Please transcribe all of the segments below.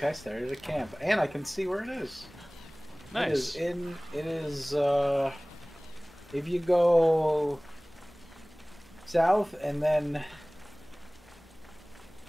Okay, I started a camp, and I can see where it is. Nice. It is in. It is. uh If you go south and then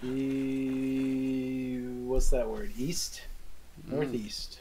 e- what's that word? East, Mm. northeast.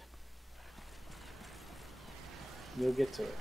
You'll get to it.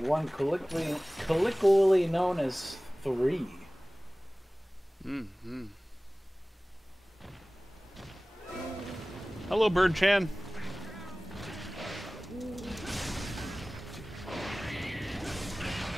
The one colloquially, colloquially known as three. Mm -hmm. Hello, Bird Chan.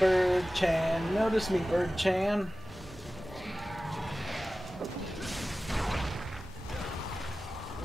Bird Chan, notice me, Bird Chan.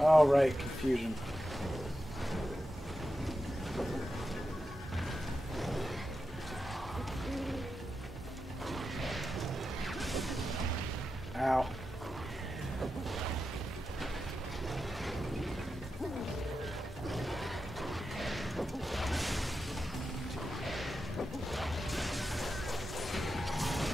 All right, confusion. Ow.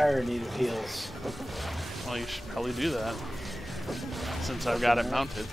Dire need of heals. Well, you should probably do that. Since I've got it mounted.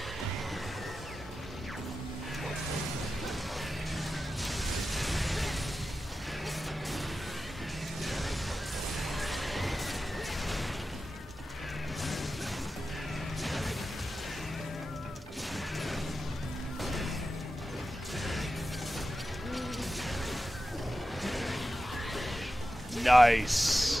Nice.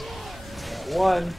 One.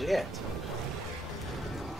Shit.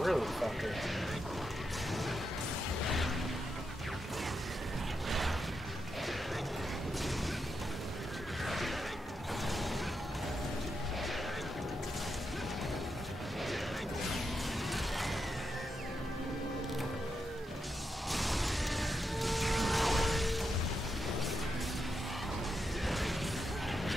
Really fucker.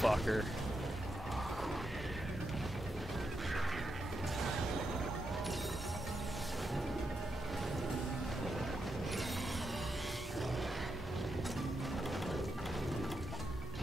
Fucker.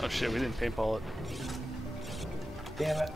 Oh shit, we didn't paintball it. Damn it.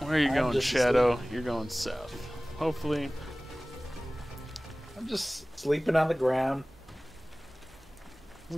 Where are you I'm going, Shadow? You're going south. Hopefully. I'm just sleeping on the ground.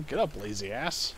Get up, lazy ass.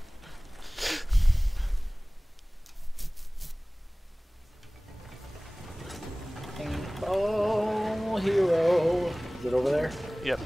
Paintball hero. Is it over there? Yep.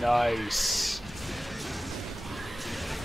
Nice.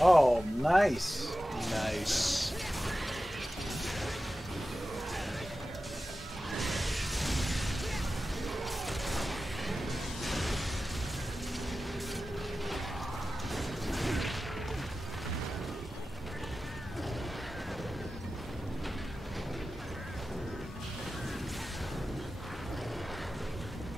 Oh, nice. Nice.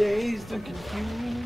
Dazed and confused.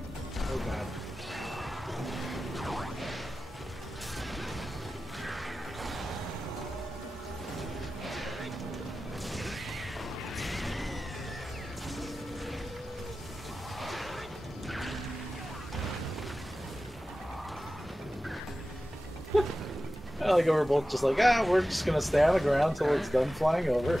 Like we're both just like, ah, we're just gonna stay on the ground until it's done flying over.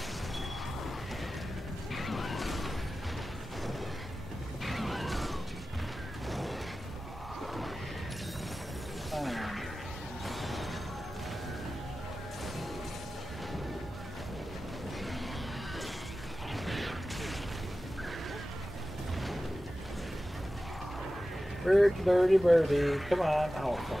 Bird, birdie, birdie, come on. Oh, fuck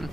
you.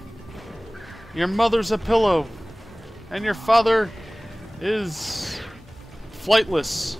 Your mother's a pillow, and your father is flightless.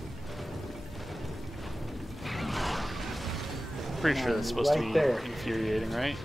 Pretty sure that's supposed to be there. infuriating, right?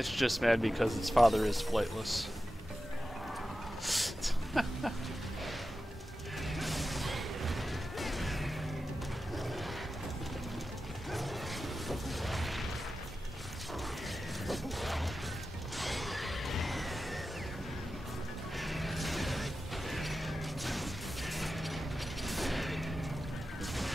It's just mad because its father is flightless.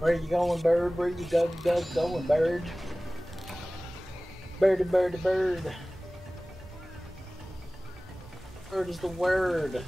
Where you going, bird? Where you go, go, going, bird? Birdie, birdie, bird. Bird is the word.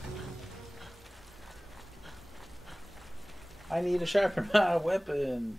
I need to sharpen my weapon.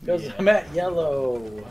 Because Yeah. I'm at yellow.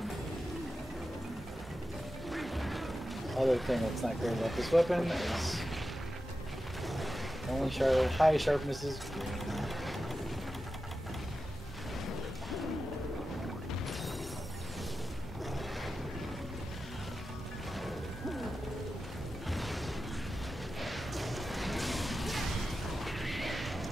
Other thing that's not great about this weapon is only sharp, high sharpness is green.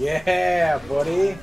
Yeah, buddy.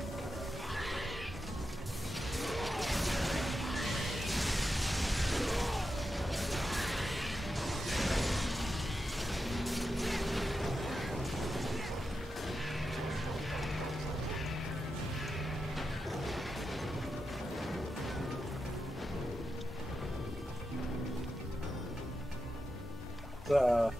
Uh...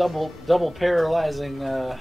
double double paralyzing uh,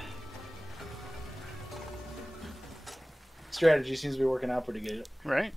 strategy seems to be working out pretty good. Right?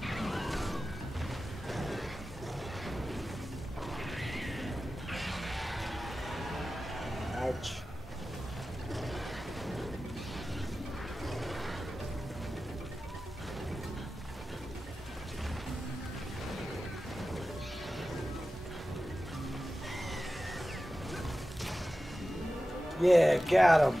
Yeah, got him.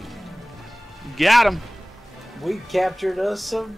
Got him. We captured us a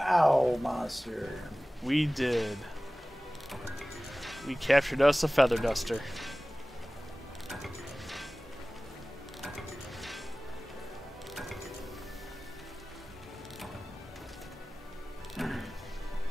owl monster. We did. We captured us a feather duster.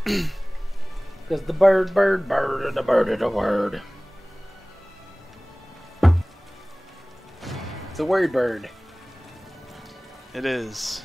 Because the bird, bird, bird, and the bird, and the bird. It's a word bird. It is.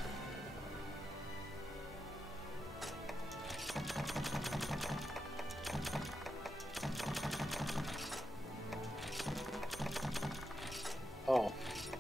Oh.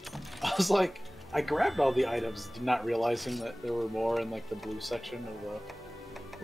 I was like, I grabbed all the items, not realizing that there were more in like the blue section of the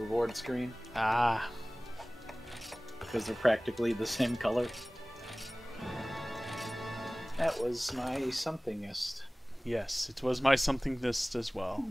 reward screen Ah. because they're practically the same color. That was my somethingest. Yes, it was my something this as well.